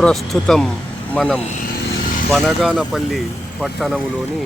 ప్రస్తుతం మనం బనగానపల్లి పట్టణంలోని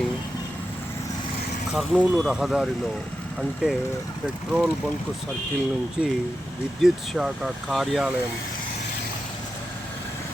కర్నూలు రహదారిలో అంటే పెట్రోల్ బంకు సర్కిల్ నుంచి విద్యుత్ శాఖ కార్యాలయం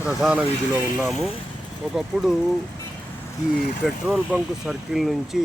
ప్రధాన వీధిలో ఉన్నాము. ఒకప్పుడు ఈ పెట్రోల్ బంకు సర్కిల్ నుంచి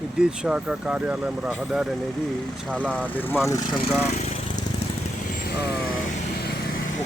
విద్యుత్ శాఖ కార్యాలయం రహదారి అనేది చాలా నిర్మానుష్యంగా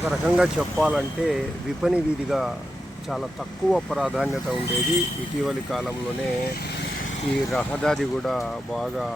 ఒక రకంగా చెప్పాలంటే విపణి వీధిగా చాలా తక్కువ ప్రాధాన్యత ఉండేది. ఇటీవలి కాలంలోనే ఈ రహదారి కూడా బాగా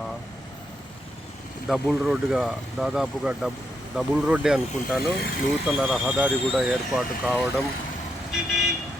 డబుల్ రోడ్డుగా దాదాపుగా డబ్ డబుల్ రోడ్డే అనుకుంటాను. నూతన రహదారి కూడా ఏర్పాటు కావడం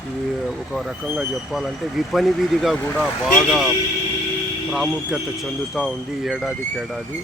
ఇది ఒక రకంగా చెప్పాలంటే విపణి వీధిగా కూడా బాగా ప్రాముఖ్యత చెందుతూ ఉంది ఏడాదికి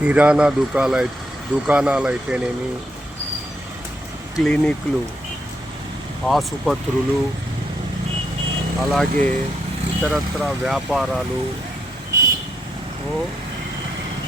కిరాణా దుకాణ దుకాణాలు అయితేనేమి క్లినిక్లు ఆసుపత్రులు అలాగే ఇతరత్ర వ్యాపారాలు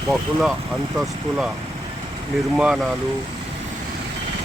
బహుళ అంతస్తుల నిర్మాణాలు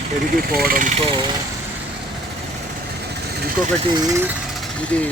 పెరిగిపోవడంతో ఇంకొకటి ఇది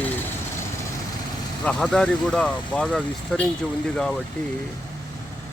రహదారి కూడా బాగా విస్తరించి ఉంది కాబట్టి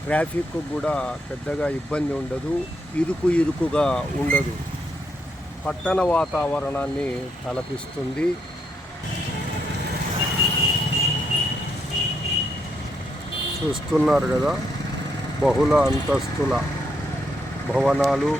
ట్రాఫిక్ కూడా పెద్దగా ఇబ్బంది ఉండదు ఇరుకు ఇరుకుగా ఉండదు. పట్టణ వాతావరణాన్ని తలపిస్తుంది. చూస్తున్నారు కదా బహుళ అంతస్తుల భవనాలు.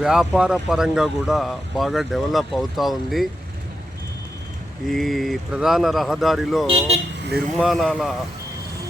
వ్యాపార పరంగా కూడా బాగా డెవలప్ అవుతూ ఉంది. ఈ ప్రధాన రహదారిలో నిర్మాణాల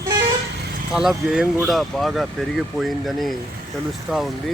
స్థల వ్యయం కూడా బాగా పెరిగిపోయిందని తెలుస్తూ ఉంది.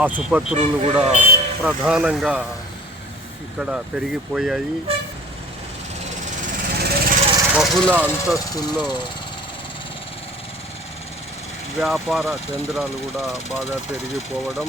ఆసుపత్రులు కూడా ప్రధానంగా ఇక్కడ పెరిగిపోయాయి. బహుళ అంతస్తుల్లో వ్యాపార కేంద్రాలు కూడా బాగా పెరిగిపోవడం.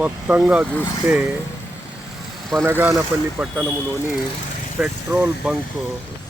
మొత్తంగా చూస్తే పనగానపల్లి పట్టణంలోని పెట్రోల్ బంక్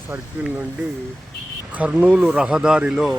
సర్కిల్ నుండి కర్నూలు రహదారిలో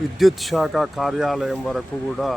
విద్యుత్ శాఖ కార్యాలయం వరకు కూడా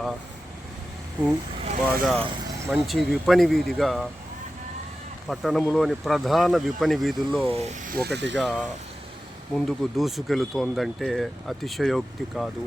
బాగా మంచి విపణి వీధిగా పట్టణంలోని ప్రధాన విపణి వీధుల్లో ఒకటిగా ముందుకు దూసుకెళుతోందంటే అతిశయోక్తి కాదు.